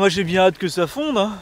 moi j'ai bien hâte que ça fonde hein.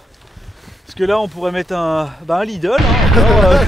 Parce que là on pourrait mettre un, bah, un Lidl hein, euh.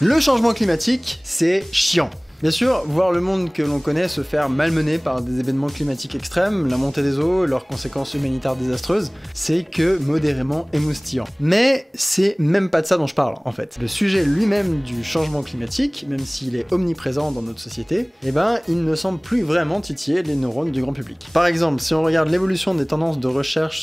Le changement climatique, c'est chiant. Bien sûr, voir le monde que l'on connaît se faire malmener par des événements climatiques extrêmes, la montée des eaux, leurs conséquences humanitaires désastreuses, c'est que modérément émoustillant. Mais c'est même pas de ça dont je parle en fait. Le sujet lui-même du changement climatique, même s'il est omniprésent dans notre société, eh ben il ne semble plus vraiment titiller les neurones du grand public. Par exemple, si on regarde l'évolution des tendances de recherche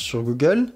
sur Google,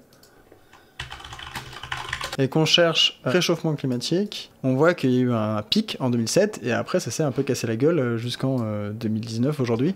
et qu'on cherche réchauffement climatique, on voit qu'il y a eu un pic en 2007 et après ça s'est un peu cassé la gueule euh, jusqu'en 2019 euh, aujourd'hui,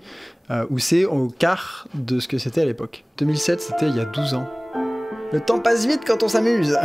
euh, où c'est au quart de ce que c'était à l'époque. 2007 c'était il y a 12 ans. Le temps passe vite quand on s'amuse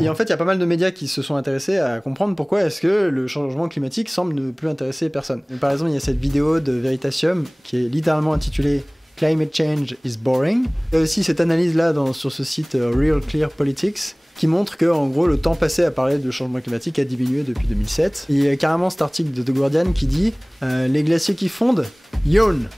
et en fait, il y a pas mal de médias qui se sont intéressés à comprendre pourquoi est-ce que le changement climatique semble ne plus intéresser personne. Par exemple, il y a cette vidéo de Veritasium qui est littéralement intitulée Climate Change is Boring. Il y a aussi cette analyse-là sur ce site Real Clear Politics qui montre que en gros le temps passé à parler de changement climatique a diminué depuis 2007. Il y a carrément cet article de The Guardian qui dit euh, les glaciers qui fondent, yawn.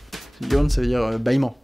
Yawn ça veut dire euh, bâillement.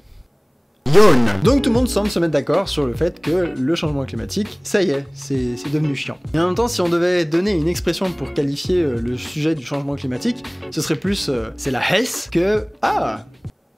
Yawn. Donc tout le monde semble se mettre d'accord sur le fait que le changement climatique, ça y est, c'est devenu chiant. Et en même temps, si on devait donner une expression pour qualifier euh, le sujet du changement climatique, ce serait plus c'est la Hesse que ah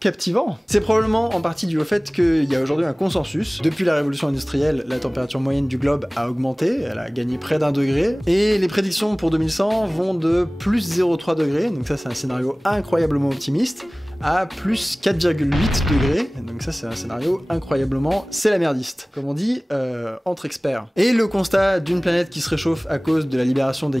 captivant. C'est probablement en partie dû au fait qu'il y a aujourd'hui un consensus. Depuis la révolution industrielle, la température moyenne du globe a augmenté, elle a gagné près d'un degré, et les prédictions pour 2100 vont de plus 0,3 degrés, donc ça c'est un scénario incroyablement optimiste, à plus 4,8 degrés. Donc ça c'est un scénario incroyablement c'est la merdiste, comme on dit euh, entre experts. Et le constat d'une planète qui se réchauffe à cause de la libération des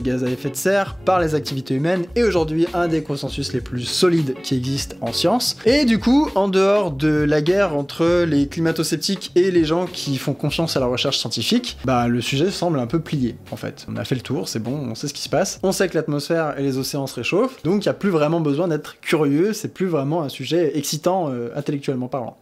gaz à effet de serre par les activités humaines est aujourd'hui un des consensus les plus solides qui existent en science. Et du coup, en dehors de la guerre entre les climato-sceptiques et les gens qui font confiance à la recherche scientifique, bah le sujet semble un peu plié en fait. On a fait le tour, c'est bon, on sait ce qui se passe, on sait que l'atmosphère et les océans se réchauffent, donc il n'y a plus vraiment besoin d'être curieux, c'est plus vraiment un sujet excitant euh, intellectuellement parlant.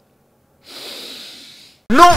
Non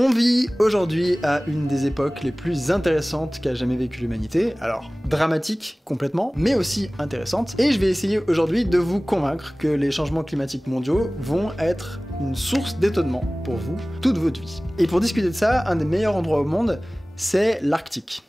on vit aujourd'hui à une des époques les plus intéressantes qu'a jamais vécu l'humanité, alors dramatique complètement, mais aussi intéressante, et je vais essayer aujourd'hui de vous convaincre que les changements climatiques mondiaux vont être une source d'étonnement pour vous toute votre vie. Et pour discuter de ça, un des meilleurs endroits au monde, c'est l'Arctique.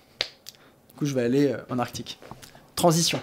Du coup, je vais aller euh, en Arctique. Transition.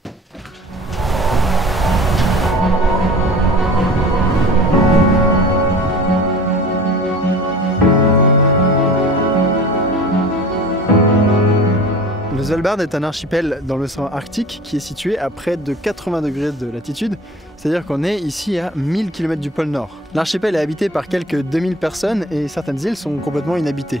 Svalbard est un archipel dans l'océan Arctique qui est situé à près de 80 degrés de latitude, c'est-à-dire qu'on est ici à 1000 km du pôle Nord. L'archipel est habité par quelques 2000 personnes et certaines îles sont complètement inhabitées.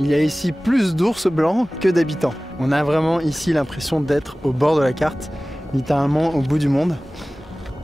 Il y a ici plus d'ours blancs que d'habitants. On a vraiment ici l'impression d'être au bord de la carte, littéralement au bout du monde.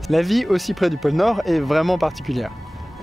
La vie aussi près du pôle Nord est vraiment particulière.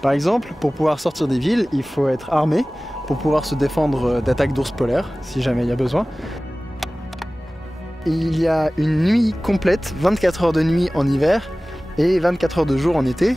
Par exemple, pour pouvoir sortir des villes, il faut être armé pour pouvoir se défendre d'attaques d'ours polaires, si jamais il y a besoin il y a une nuit complète, 24 heures de nuit en hiver et 24 heures de jour en été.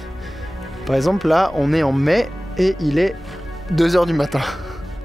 Par exemple, là, on est en mai et il est 2 heures du matin.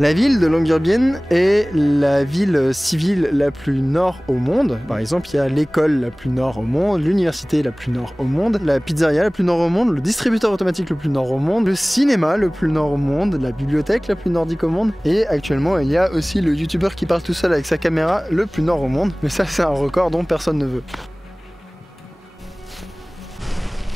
La ville de Longyearbyen est la ville civile la plus nord au monde. Par exemple, il y a l'école la plus nord au monde, l'université la plus nord au monde, la pizzeria la plus nord au monde, le distributeur automatique le plus nord au monde, le cinéma le plus nord au monde, la bibliothèque la plus nordique au monde. Et actuellement, il y a aussi le youtubeur qui parle tout seul avec sa caméra le plus nord au monde. Mais ça, c'est un record dont personne ne veut.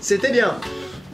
C'était bien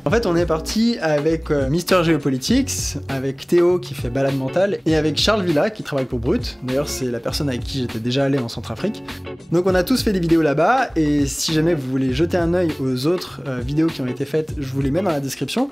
en fait, on est parti avec euh, Mister Geopolitics, avec Théo qui fait balade mentale, et avec Charles Villa qui travaille pour Brut. D'ailleurs, c'est la personne avec qui j'étais déjà allé en Centrafrique. Donc, on a tous fait des vidéos là-bas, et si jamais vous voulez jeter un œil aux autres euh, vidéos qui ont été faites, je vous les mets dans la description.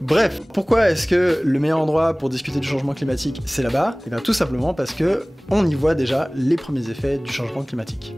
Bref, pourquoi est-ce que le meilleur endroit pour discuter du changement climatique, c'est là-bas? Eh bien tout simplement parce que on y voit déjà les premiers effets du changement climatique.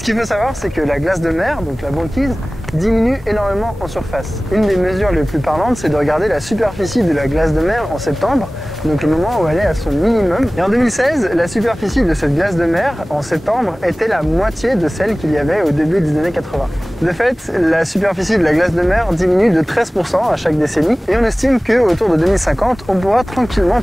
Ce qu'il faut savoir, c'est que la glace de mer, donc la banquise, diminue énormément en surface. Une des mesures les plus parlantes, c'est de regarder la superficie de la glace de mer en septembre. donc le moment où elle est à son minimum. Et en 2016, la superficie de cette glace de mer, en septembre, était la moitié de celle qu'il y avait au début des années 80. De fait, la superficie de la glace de mer diminue de 13% à chaque décennie, et on estime qu'autour de 2050, on pourra tranquillement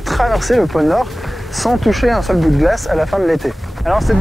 traverser le pôle Nord sans toucher un seul bout de glace à la fin de l'été. Alors cette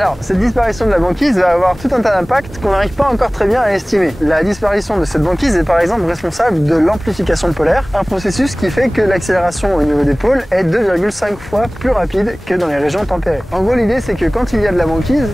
Alors, cette disparition de la banquise va avoir tout un tas d'impacts qu'on n'arrive pas encore très bien à estimer. La disparition de cette banquise est par exemple responsable de l'amplification polaire, un processus qui fait que l'accélération au niveau des pôles est 2,5 fois plus rapide que dans les régions tempérées. En gros, l'idée c'est que quand il y a de la banquise,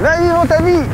va vivre ta vie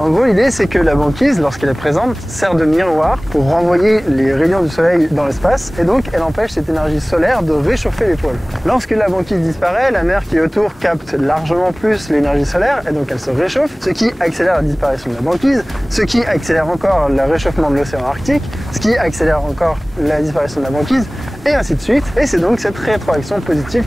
En gros, l'idée, c'est que la banquise, lorsqu'elle est présente, sert de miroir pour renvoyer les rayons du soleil dans l'espace, et donc elle empêche cette énergie solaire de réchauffer les pôles. Lorsque la banquise disparaît, la mer qui est autour capte largement plus l'énergie solaire, et donc elle se réchauffe, ce qui accélère la disparition de la banquise, ce qui accélère encore le réchauffement de l'océan Arctique, ce qui accélère encore la disparition de la banquise, et ainsi de suite. Et c'est donc cette rétroaction positive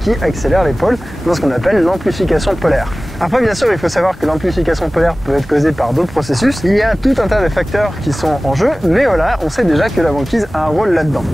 qui accélère les pôles dans ce qu'on appelle l'amplification polaire. Après, bien sûr, il faut savoir que l'amplification polaire peut être causée par d'autres processus. Il y a tout un tas de facteurs qui sont en jeu, mais voilà, on sait déjà que la banquise a un rôle là-dedans.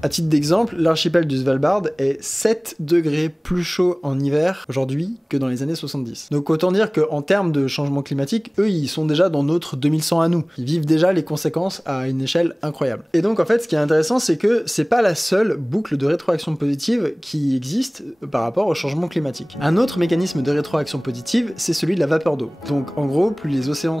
À titre d'exemple, l'archipel du Svalbard est 7 degrés plus chaud en hiver aujourd'hui que dans les années 70. Donc autant dire qu'en termes de changement climatique, eux ils sont déjà dans notre 2100 à nous. Ils vivent déjà les conséquences à une échelle incroyable. Et donc en fait ce qui est intéressant c'est que c'est pas la seule boucle de rétroaction positive qui existe par rapport au changement climatique. Un autre mécanisme de rétroaction positive c'est celui de la vapeur d'eau. Donc en gros plus les océans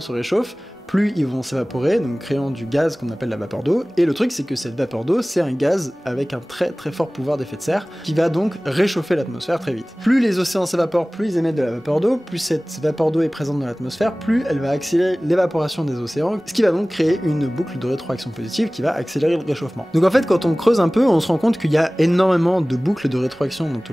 se réchauffent, plus ils vont s'évaporer, donc créant du gaz qu'on appelle la vapeur d'eau. Et le truc, c'est que cette vapeur d'eau, c'est un gaz avec un très très fort pouvoir d'effet de serre qui va donc réchauffer l'atmosphère très vite. Plus les océans s'évaporent, plus ils émettent de la vapeur d'eau, plus cette vapeur d'eau est présente dans l'atmosphère, plus elle va accélérer l'évaporation des océans, ce qui va donc créer une boucle de rétroaction positive qui va accélérer le réchauffement. Donc en fait, quand on creuse un peu, on se rend compte qu'il y a énormément de boucles de rétroaction dans tous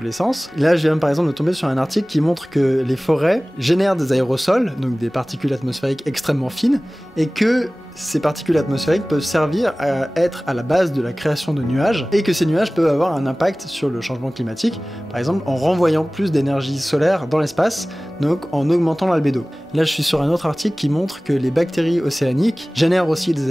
les sens. Là, je viens par exemple de tomber sur un article qui montre que les forêts génèrent des aérosols, donc des particules atmosphériques extrêmement fines, et que ces particules atmosphériques peuvent servir à être à la base de la création de nuages et que ces nuages peuvent avoir un impact sur le changement climatique, par exemple en renvoyant plus d'énergie solaire dans l'espace, donc en augmentant l'albédo. Là, je suis sur un autre article qui montre que les bactéries océaniques génèrent aussi des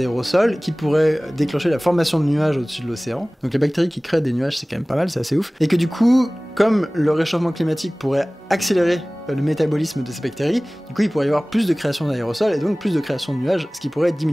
aérosols qui pourraient déclencher la formation de nuages au-dessus de l'océan. Donc les bactéries qui créent des nuages, c'est quand même pas mal, c'est assez ouf. Et que du coup, comme le réchauffement climatique pourrait accélérer le métabolisme de ces bactéries, du coup il pourrait y avoir plus de création d'aérosols et donc plus de création de nuages, ce qui pourrait diminuer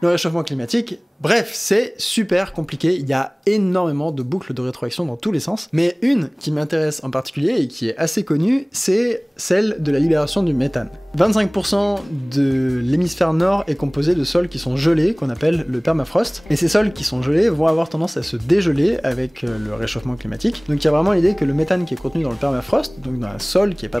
le réchauffement climatique Bref, c'est super compliqué, il y a énormément de boucles de rétroaction dans tous les sens, mais une qui m'intéresse en particulier et qui est assez connue, c'est celle de la libération du méthane. 25% de l'hémisphère nord est composé de sols qui sont gelés, qu'on appelle le permafrost, et ces sols qui sont gelés vont avoir tendance à se dégeler avec euh, le réchauffement climatique. Donc il y a vraiment l'idée que le méthane qui est contenu dans le permafrost, donc dans un sol qui est pas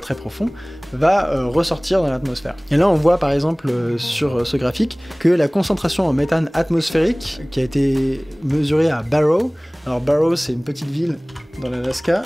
très profond, va euh, ressortir dans l'atmosphère. Et là on voit par exemple euh, sur ce graphique que la concentration en méthane atmosphérique qui a été mesuré à Barrow. Alors Barrow, c'est une petite ville dans l'Alaska,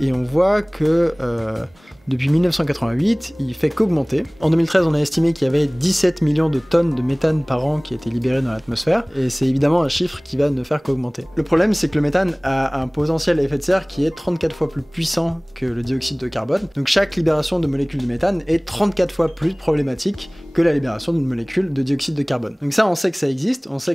et on voit que euh, depuis 1988, il fait qu'augmenter. En 2013, on a estimé qu'il y avait 17 millions de tonnes de méthane par an qui étaient libérées dans l'atmosphère, et c'est évidemment un chiffre qui va ne faire qu'augmenter. Le problème, c'est que le méthane a un potentiel à effet de serre qui est 34 fois plus puissant que le dioxyde de carbone. Donc chaque libération de molécules de méthane est 34 fois plus problématique que la libération d'une molécule de dioxyde de carbone. Donc ça, on sait que ça existe, on sait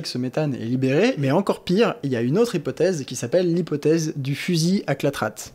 que ce méthane est libéré, mais encore pire, il y a une autre hypothèse qui s'appelle l'hypothèse du fusil à clatrate.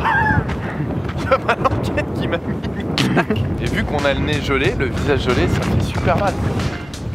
Il y a ma languette qui m'a mis une claque. Et vu qu'on a le nez gelé, le visage gelé, ça fait super mal.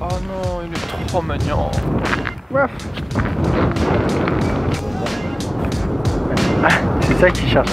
Oh non, il est trop mignon. C'est ça qu'il cherche.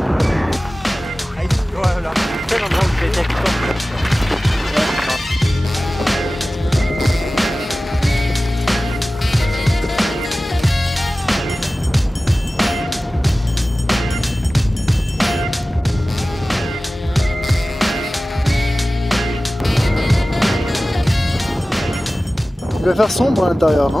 Il va faire sombre à l'intérieur, non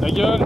Ta gueule.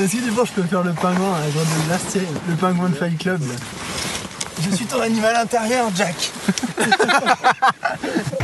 Est-ce que tu penses que je peux faire le pingouin avec le, le pingouin de Fight Club là. Je suis ton animal intérieur, Jack.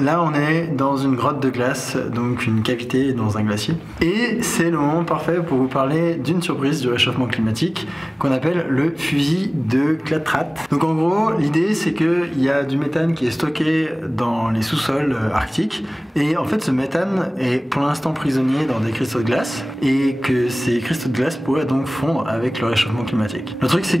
Là, on est dans une grotte de glace, donc une cavité dans un glacier. Et c'est le moment parfait pour vous parler d'une surprise du réchauffement climatique qu'on appelle le fusil de Klatrat. Donc en gros, l'idée c'est qu'il y a du méthane qui est stocké dans les sous-sols euh, arctiques. Et en fait, ce méthane est pour l'instant prisonnier dans des cristaux de glace. Et que ces cristaux de glace pourraient donc fondre avec le réchauffement climatique. Le truc, c'est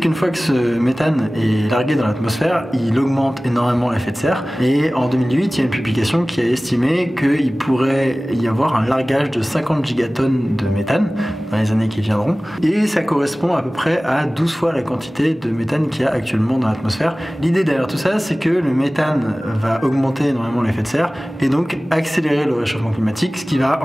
qu'une fois que ce méthane est largué dans l'atmosphère, il augmente énormément l'effet de serre. Et en 2008, il y a une publication qui a estimé qu'il pourrait y avoir un largage de 50 gigatonnes de méthane dans les années qui viendront. Et ça correspond à peu près à 12 fois la quantité de méthane qu'il y a actuellement dans l'atmosphère. L'idée derrière tout ça, c'est que le méthane va augmenter énormément l'effet de serre et donc accélérer le réchauffement climatique, ce qui va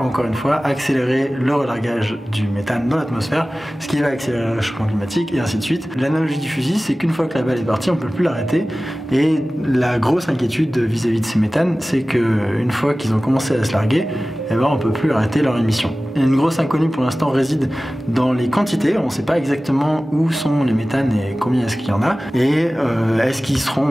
encore une fois accélérer le relargage du méthane dans l'atmosphère, ce qui va accélérer le réchauffement climatique et ainsi de suite. L'analogie du fusil, c'est qu'une fois que la balle est partie, on peut plus l'arrêter. Et la grosse inquiétude vis-à-vis de ces méthanes, c'est qu'une fois qu'ils ont commencé à se larguer, eh ben, on peut plus arrêter leur émission. une grosse inconnue pour l'instant réside dans les quantités. On ne sait pas exactement où sont les méthanes et combien est-ce qu'il y en a. Et euh, est-ce qu'ils seront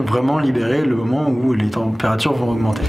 vraiment libérés le moment où les températures vont augmenter?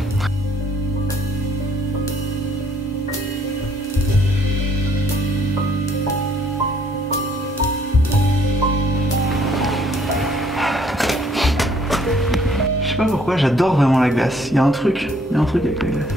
Pourquoi, j'adore vraiment la glace. Il y a un truc, il y a un truc avec la glace.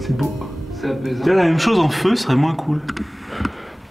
C'est beau. C'est apaisant. La même chose en feu serait moins cool.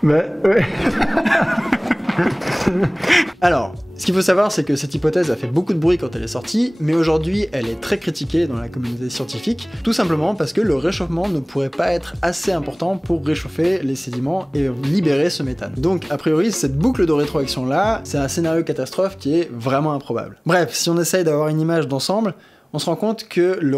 Bah ouais. Alors, ce qu'il faut savoir, c'est que cette hypothèse a fait beaucoup de bruit quand elle est sortie, mais aujourd'hui, elle est très critiquée dans la communauté scientifique, tout simplement parce que le réchauffement ne pourrait pas être assez important pour réchauffer les sédiments et libérer ce méthane. Donc, a priori, cette boucle de rétroaction là, c'est un scénario catastrophe qui est vraiment improbable. Bref, si on essaye d'avoir une image d'ensemble, on se rend compte que le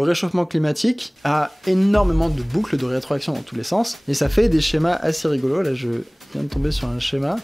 réchauffement climatique a énormément de boucles de rétroaction dans tous les sens, et ça fait des schémas assez rigolos. Là, je viens de tomber sur un schéma.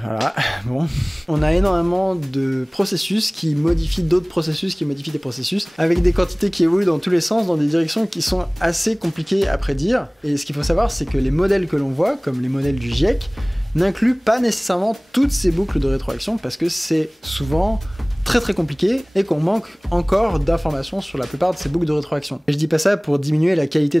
Voilà, bon. On a énormément de processus qui modifient d'autres processus, qui modifient des processus, avec des quantités qui évoluent dans tous les sens, dans des directions qui sont assez compliquées à prédire. Et ce qu'il faut savoir, c'est que les modèles que l'on voit, comme les modèles du GIEC, n'incluent pas nécessairement toutes ces boucles de rétroaction, parce que c'est souvent très très compliqué et qu'on manque encore d'informations sur la plupart de ces boucles de rétroaction. Et je dis pas ça pour diminuer la qualité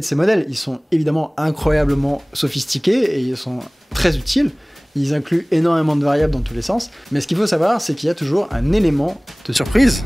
de ces modèles, ils sont évidemment incroyablement sophistiqués et ils sont très utiles. Ils incluent énormément de variables dans tous les sens, mais ce qu'il faut savoir, c'est qu'il y a toujours un élément de surprise,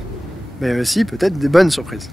mais aussi peut-être des bonnes surprises.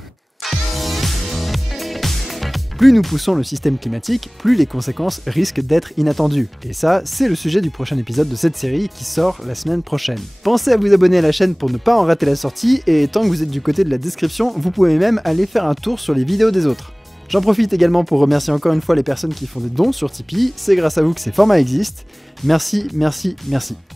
Plus nous poussons le système climatique, plus les conséquences risquent d'être inattendues. Et ça, c'est le sujet du prochain épisode de cette série qui sort la semaine prochaine. Pensez à vous abonner à la chaîne pour ne pas en rater la sortie, et tant que vous êtes du côté de la description, vous pouvez même aller faire un tour sur les vidéos des autres. J'en profite également pour remercier encore une fois les personnes qui font des dons sur Tipeee, c'est grâce à vous que ces formats existent. Merci, merci, merci.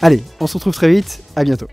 Allez, on se retrouve très vite, à bientôt.